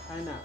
খায় না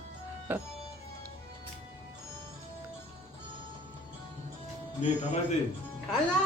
খায় না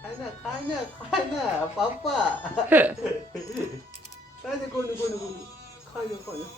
খায় না খায় না খায় না পাপা খায় না কোনো কোনো কোনো খায় না খায় না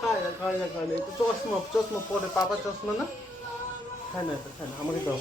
খায় না খায় না খায় না এটা চশমা চশমা পরে পাপা চশমা না খায় না খায় না আমাকে দাও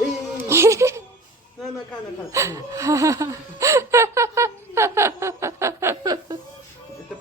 এই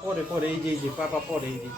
পরে পরে, এই যে এই যে, পাপা পরে, এই যে।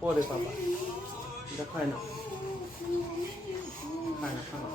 পরে, পাপা। এটা খায় না। খায় না খায় না।